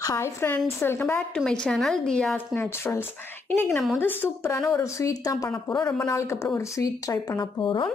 Hi friends welcome back to my channel Thiya's naturals இன்றைக்கி நம்ம வந்து சூப்பரான ஒரு ஸ்வீட் தான் பண்ண போகிறோம் ரொம்ப நாளுக்கு அப்புறம் ஒரு ஸ்வீட் ட்ரை பண்ண போகிறோம்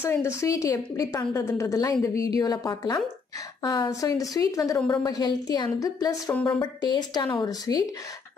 ஸோ இந்த ஸ்வீட் எப்படி பண்ணுறதுன்றதெல்லாம் இந்த வீடியோவில் பார்க்கலாம். ஸோ இந்த ஸ்வீட் வந்து ரொம்ப ரொம்ப ஹெல்த்தியானது ப்ளஸ் ரொம்ப ரொம்ப டேஸ்டான ஒரு ஸ்வீட்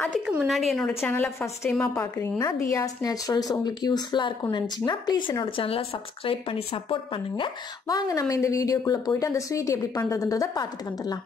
அதுக்கு முன்னாடி என்னோட சேனலை ஃபஸ்ட் டைமாக பார்க்குறீங்கன்னா தியாஸ் நேச்சுரல்ஸ் உங்களுக்கு யூஸ்ஃபுல்லாக இருக்கும்னு நினச்சிங்கன்னா ப்ளீஸ் என்னோடய சேனலை சப்ஸ்கிரைப் பண்ணி சப்போர்ட் பண்ணுங்கள் வாங்க நம்ம இந்த வீடியோக்குள்ளே போயிட்டு அந்த ஸ்வீட் எப்படி பண்ணுறதுன்றதை பார்த்துட்டு வந்துடலாம்.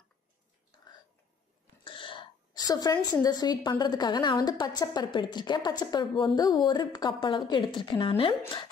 ஸோ ஃப்ரெண்ட்ஸ் இந்த ஸ்வீட் பண்ணுறதுக்காக நான் வந்து பச்சைப்பருப்பு எடுத்திருக்கேன். பச்சைப்பருப்பு வந்து ஒரு கப் அளவுக்கு எடுத்திருக்கேன் நான்.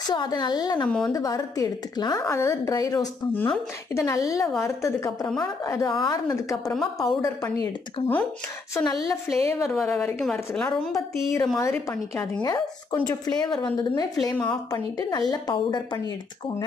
ஸோ அதை நல்லா நம்ம வந்து வறுத்து எடுத்துக்கலாம். அதாவது ட்ரை ரோஸ்ட் பண்ணணும். இதை நல்லா வறுத்ததுக்கப்புறமா அது ஆறுனதுக்கப்புறமா பவுடர் பண்ணி எடுத்துக்கணும். ஸோ நல்ல ஃப்ளேவர் வர வரைக்கும் வறுத்துக்கலாம். ரொம்ப தீர மாதிரி பண்ணிக்காதீங்க. கொஞ்சம் ஃப்ளேவர் வந்ததுமே ஃப்ளேம் ஆஃப் பண்ணிவிட்டு நல்லா பவுடர் பண்ணி எடுத்துக்கோங்க.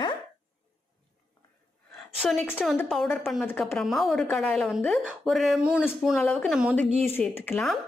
ஸோ நெக்ஸ்ட்டு வந்து பவுடர் பண்ணதுக்கப்புறமா ஒரு கடாயில் வந்து ஒரு மூணு ஸ்பூன் அளவுக்கு நம்ம வந்து கீ சேர்த்துக்கலாம்.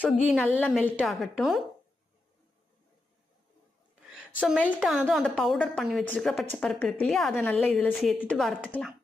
ஸோ கீ நல்லா மெல்ட் ஆகட்டும். ஸோ மெல்ட் ஆனதும் அந்த பவுடர் பண்ணி வச்சுருக்கிற பச்சை பருப்பு இருக்கு இல்லையா அதை நல்லா இதில் சேர்த்துட்டு வறுத்துக்கலாம்.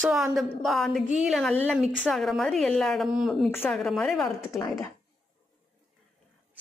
ஸோ அந்த அந்த கீயில் நல்லா மிக்ஸ் ஆகிற மாதிரி எல்லா இடமும் மிக்ஸ் ஆகிற மாதிரி வறுத்துக்கலாம் இதை.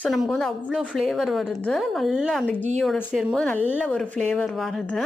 ஸோ நமக்கு வந்து அவ்வளோ ஃப்ளேவர் வருது. நல்லா அந்த கீயோட சேரும்போது நல்ல ஒரு ஃப்ளேவர் வருது.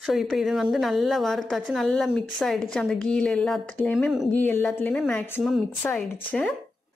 ஸோ இப்போ இது வந்து நல்லா வறுத்தாச்சு. நல்லா மிக்ஸ் ஆகிடுச்சு அந்த கீயில் எல்லாத்துலேயுமே கீ எல்லாத்துலேயுமே மேக்ஸிமம் மிக்ஸ் ஆகிடுச்சு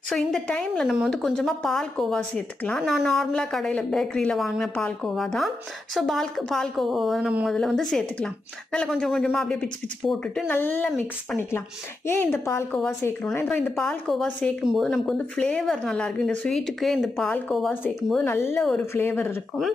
ஸோ இந்த டைமில் நம்ம வந்து கொஞ்சமாக பால் கோவா சேர்த்துக்கலாம். நான் நார்மலாக கடையில் பேக்கரியில் வாங்கின பால் கோவா தான். ஸோ பால் பால் கோவா நம்ம அதில் வந்து சேர்த்துக்கலாம். நல்லா கொஞ்சம் கொஞ்சமாக அப்படியே பிச்சு பிச்சு போட்டுட்டு நல்லா மிக்ஸ் பண்ணிக்கலாம். ஏன் இந்த பால் கோவா சேர்க்குறோன்னா இந்த பால் கோவா சேர்க்கும்போது நமக்கு வந்து ஃப்ளேவர் நல்லாயிருக்கும் இந்த ஸ்வீட்டுக்கு இந்த பால் கோவா சேர்க்கும்போது நல்ல ஒரு ஃப்ளேவர் இருக்கும்.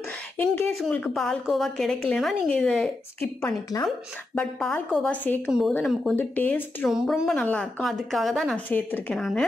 இன்கேஸ் உங்களுக்கு பால் கோவா கிடைக்கலனா நீங்கள் இதை ஸ்கிப் பண்ணிக்கலாம். பட் பால் கோவா சேர்க்கும்போது நமக்கு வந்து டேஸ்ட் ரொம்ப ரொம்ப நல்லாயிருக்கும் அதுக்காக தான் நான் சேர்த்துருக்கேன் நான்.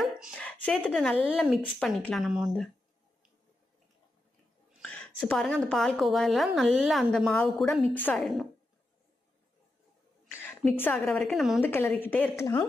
சேர்த்துட்டு நல்லா மிக்ஸ் பண்ணிக்கலாம் நம்ம வந்து. ஸோ பாருங்கள் அந்த பால் எல்லாம் நல்லா அந்த மாவு கூட மிக்ஸ் ஆகிடணும் மிக்ஸ் ஆகிற வரைக்கும் நம்ம வந்து கிளறிக்கிட்டே இருக்கலாம்.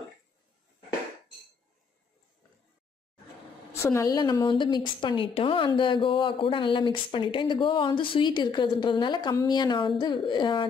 ஸோ நல்லா நம்ம வந்து மிக்ஸ் பண்ணிட்டோம். அந்த கோவா கூட நல்லா மிக்ஸ் பண்ணிட்டோம். இந்த கோவா வந்து ஸ்வீட் இருக்கிறதுன்றதுனால கம்மியாக நான் வந்து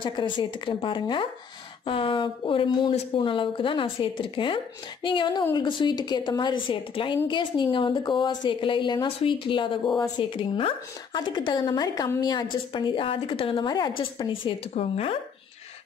சர்க்கரை சேர்த்துக்கிறேன் பாருங்கள் ஒரு மூணு ஸ்பூன் அளவுக்கு தான் நான் சேர்த்துருக்கேன். நீங்கள் வந்து உங்களுக்கு ஸ்வீட்டுக்கு ஏற்ற மாதிரி சேர்த்துக்கலாம். இன்கேஸ் நீங்கள் வந்து கோவா சேர்க்கல இல்லைன்னா ஸ்வீட் இல்லாத கோவா சேர்க்குறீங்கன்னா அதுக்கு தகுந்த மாதிரி கம்மியாக அட்ஜஸ்ட் பண்ணி அதுக்கு தகுந்த மாதிரி அட்ஜஸ்ட் பண்ணி சேர்த்துக்கோங்க.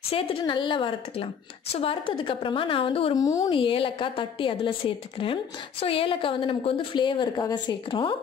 சேர்த்துட்டு நல்லா வறுத்துக்கலாம். ஸோ வறுத்ததுக்கப்புறமா நான் வந்து ஒரு மூணு ஏலக்காய் தட்டி அதில் சேர்த்துக்கிறேன். ஸோ ஏலக்காய் வந்து நமக்கு வந்து ஃப்ளேவருக்காக சேர்க்குறோம்.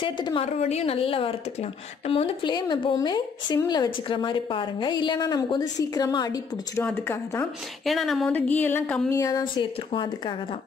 சேர்த்துட்டு மறுபடியும் நல்லா வறுத்துக்கலாம். நம்ம வந்து ஃப்ளேம் எப்போவுமே சிம்மில் வச்சுக்கிற மாதிரி பாருங்கள் இல்லைன்னா நமக்கு வந்து சீக்கிரமாக அடி பிடிச்சிடும். அதுக்காக தான் ஏன்னா நம்ம வந்து கீ எல்லாம் கம்மியாக தான் சேர்த்துருக்கோம். அதுக்காக தான்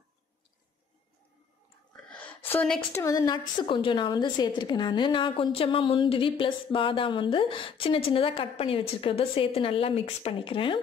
ஸோ நெக்ஸ்ட்டு வந்து நட்ஸு கொஞ்சம் நான் வந்து சேர்த்துருக்கேன் நான். நான் கொஞ்சமாக முந்திரி ப்ளஸ் பாதாம் வந்து சின்ன சின்னதாக கட் பண்ணி வச்சுருக்கிறத சேர்த்து நல்லா மிக்ஸ் பண்ணிக்கிறேன்.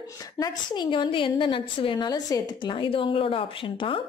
நட்ஸ் நீங்கள் வந்து எந்த நட்ஸ் வேணாலும் சேர்த்துக்கலாம். இது உங்களோட ஆப்ஷன் தான்.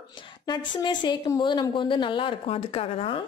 நட்ஸுமே சேர்க்கும்போது நமக்கு வந்து நல்லாயிருக்கும் அதுக்காக தான்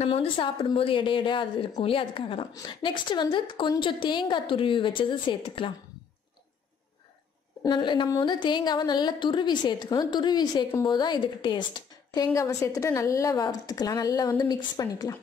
நம்ம வந்து சாப்பிடும்போது எடை எடையாக அது இருக்கும் இல்லையா? அதுக்காக தான் நெக்ஸ்ட்டு வந்து கொஞ்சம் தேங்காய் துருவி வச்சது சேர்த்துக்கலாம். நல்ல நம்ம வந்து தேங்காவை நல்லா துருவி சேர்த்துக்கணும். துருவி சேர்க்கும்போது தான் இதுக்கு டேஸ்ட் தேங்காவை சேர்த்துட்டு நல்லா வறுத்துக்கலாம். நல்லா வந்து மிக்ஸ் பண்ணிக்கலாம்.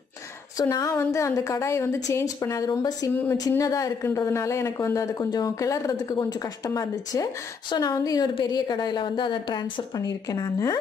ஸோ நான் வந்து அந்த கடாயை வந்து சேஞ்ச் பண்ணேன். அது ரொம்ப சிம் சின்னதாக இருக்குன்றதுனால எனக்கு வந்து அது கொஞ்சம் கிளறதுக்கு கொஞ்சம் கஷ்டமாக இருந்துச்சு. ஸோ நான் வந்து இன்னொரு பெரிய கடாயில் வந்து அதை ட்ரான்ஸ்ஃபர் பண்ணியிருக்கேன் நான்.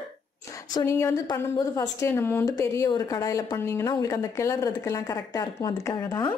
ஸோ நீங்கள் வந்து பண்ணும்போது ஃபஸ்ட்டே நம்ம வந்து பெரிய ஒரு கடாயில் பண்ணிங்கன்னா உங்களுக்கு அந்த கிளறதுக்கெல்லாம் கரெக்டாக இருக்கும். அதுக்காக தான்.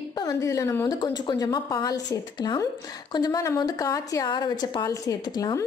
இப்போ வந்து இதில் நம்ம வந்து கொஞ்சம் கொஞ்சமாக பால் சேர்த்துக்கலாம். கொஞ்சமாக நம்ம வந்து காய்ச்சி ஆற வச்ச பால் சேர்த்துக்கலாம்.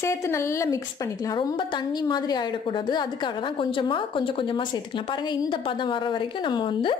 சேர்த்து நல்லா மிக்ஸ் பண்ணிக்கலாம். ரொம்ப தண்ணி மாதிரி ஆகிடக்கூடாது அதுக்காக தான் கொஞ்சமாக கொஞ்சம் கொஞ்சமாக சேர்த்துக்கலாம். பாருங்கள் இந்த பதம் வர வரைக்கும் நம்ம வந்து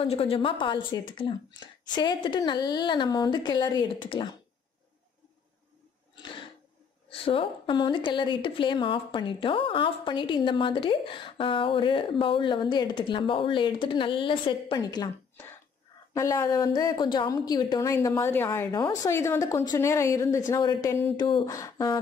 கொஞ்சம் கொஞ்சமாக பால் சேர்த்துக்கலாம். சேர்த்துட்டு நல்லா நம்ம வந்து கிளறி எடுத்துக்கலாம். ஸோ நம்ம வந்து கிளறிட்டு ஃப்ளேம் ஆஃப் பண்ணிட்டோம். ஆஃப் பண்ணிவிட்டு இந்த மாதிரி ஒரு பவுலில் வந்து எடுத்துக்கலாம். பவுலில் எடுத்துகிட்டு நல்லா செட் பண்ணிக்கலாம். நல்லா அதை வந்து கொஞ்சம் அமுக்கி விட்டோம்னா இந்த மாதிரி ஆகிடும் ஸோ இது வந்து கொஞ்சம் நேரம் இருந்துச்சுன்னா ஒரு டென் டு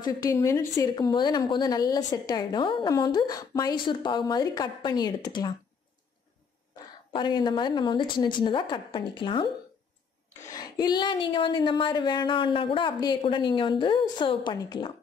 ஃபிஃப்டீன் மினிட்ஸ் இருக்கும்போது நமக்கு வந்து நல்லா செட் ஆகிடும் நம்ம வந்து மைசூர் பாகு மாதிரி கட் பண்ணி எடுத்துக்கலாம். பாருங்கள் இந்த மாதிரி நம்ம வந்து சின்ன சின்னதாக கட் பண்ணிக்கலாம். இல்லை நீங்கள் வந்து இந்த மாதிரி வேணான்னா கூட அப்படியே கூட நீங்கள் வந்து சர்வ் பண்ணிக்கலாம்.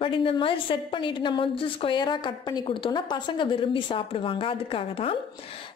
பட் இந்த மாதிரி செட் பண்ணிவிட்டு நம்ம வந்து ஸ்கொயராக கட் பண்ணி கொடுத்தோன்னா பசங்க விரும்பி சாப்பிடுவாங்க. அதுக்காக தான்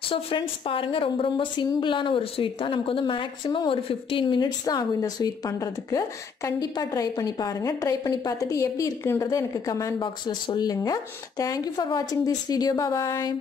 ஸோ ஃப்ரெண்ட்ஸ் பாருங்கள் ரொம்ப ரொம்ப சிம்பிளான ஒரு ஸ்வீட் தான். நமக்கு வந்து மேக்ஸிமம் ஒரு ஃபிஃப்டீன் மினிட்ஸ் தான் ஆகும் இந்த ஸ்வீட் பண்ணுறதுக்கு கண்டிப்பாக ட்ரை பண்ணி பாருங்கள் ட்ரை பண்ணி பார்த்துட்டு எப்படி இருக்குன்றதை எனக்கு கமெண்ட் பாக்ஸில் சொல்லுங்கள் தேங்க்யூ ஃபார் வாட்சிங் திஸ் வீடியோ பாய்